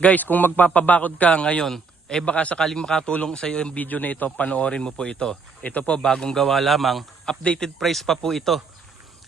Guys, kung magpapabakod ka ngayon, eh baka sakaling makatulong sa iyo yung video na ito, panoorin mo po ito. Ito po, bagong gawa lamang. Updated price pa po ito.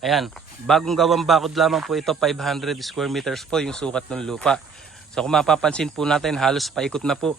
Ayan, bagong gawang bakod lamang po ito, 500 square meters po yung sukat ng lupa. So kung mapapansin po natin, halos paikot na po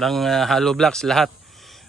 ng ah, hollow blocks lahat.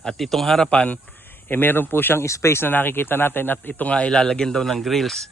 At itong harapan, eh meron po siyang space na nakikita natin at ito nga ilalagyan daw ng grills.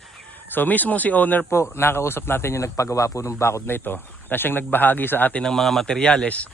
So mismo si owner po, nakausap natin yung nagpagawa po ng bakod na ito na siyang nagbahagi sa atin ng mga materyales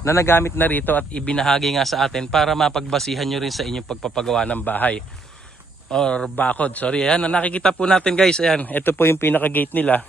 na nagamit na rito at ibinahagi nga sa atin para mapagbasihan nyo rin sa inyong pagpapagawa ng bahay or bakod. Sorry, ayan, nakikita po natin guys, ayan, ito po yung pinaka gate nila.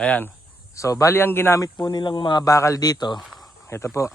Ayan. So, bali ang ginamit po nilang mga bakal dito, ito po.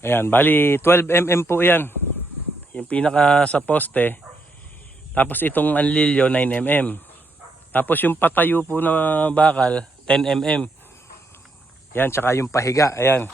Ayan, bali 12 mm po yan. Yung pinaka sa poste. Tapos itong anlilyo 9 mm. Tapos yung patayo po na bakal 10 mm. Yan, tsaka yung pahiga, ayan.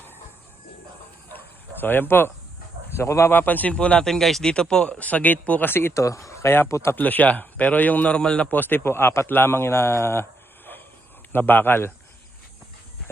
So, ayan po. So, kung mapapansin po natin guys, dito po sa gate po kasi ito, kaya po tatlo siya. Pero yung normal na poste po, apat lamang na, na bakal.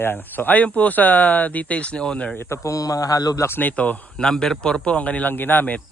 Ayan. So, ayon po sa details ni owner, ito pong mga hollow blocks na ito, number 4 po ang kanilang ginamit.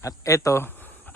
At ito,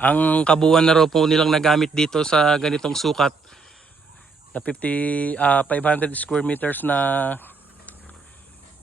ang kabuuan na raw po nilang nagamit dito sa ganitong sukat na 50 ah, 500 square meters na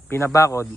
pinabakod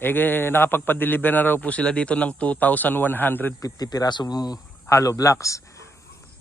eh nakapagpa-deliver na raw po sila dito ng 2,150 pirasong hollow blocks.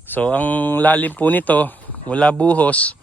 So ang lalim po nito mula buhos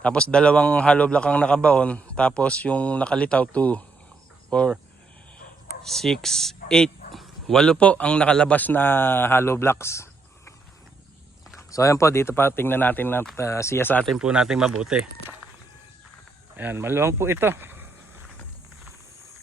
tapos dalawang hollow block ang nakabaon tapos yung nakalitaw 2 4 6 8 walo po ang nakalabas na hollow blocks. So ayan po dito pa tingnan natin at uh, siya sa atin po natin mabuti. Ayan maluwang po ito.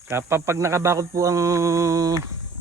Kapag pag nakabakod po ang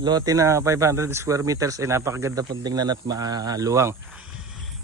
lote na 500 square meters ay napakaganda pong tingnan at maluwang.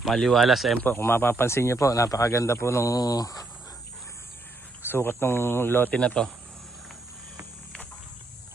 Maliwalas ayan po kung mapapansin nyo po napakaganda po nung sukat ng lote na to.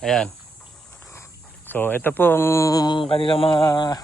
Ayan. So ito po ang kanilang mga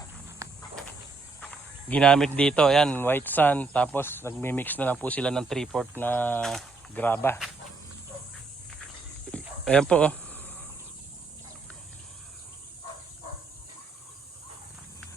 ginamit dito. Ayan, white sand. Tapos nagmi-mix na lang po sila ng 3-4 na graba. Ayan po oh.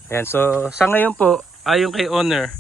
Ayan, so sa ngayon po, ayon kay owner,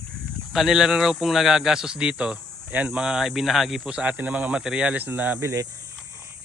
kanila na raw pong nagagastos dito. Ayan, mga ibinahagi po sa atin ng mga materyales na nabili.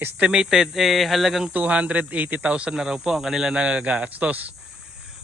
Estimated eh halagang 280,000 na raw po ang kanila nagagastos.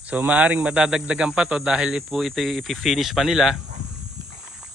So maaring madadagdagan pa to dahil ito, ito ipifinish pa nila.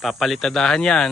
Papalitadahan yan.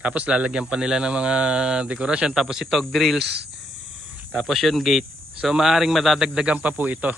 Tapos lalagyan pa nila ng mga dekorasyon. Tapos ito grills. Tapos yung gate. So maaring madadagdagan pa po ito.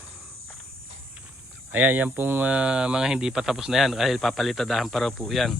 Ayan, yan pong ah, mga hindi pa tapos na yan. Dahil papalitadahan pa raw po yan.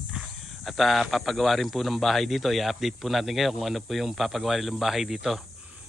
At ah, papagawa rin po ng bahay dito. I-update po natin kayo kung ano po yung papagawa nilang bahay dito.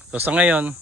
So sa ngayon,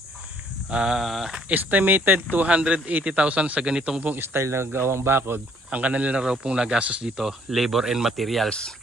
ah, estimated 280,000 sa ganitong pong style na gawang bakod. Ang kanila na raw pong nagastos dito, labor and materials.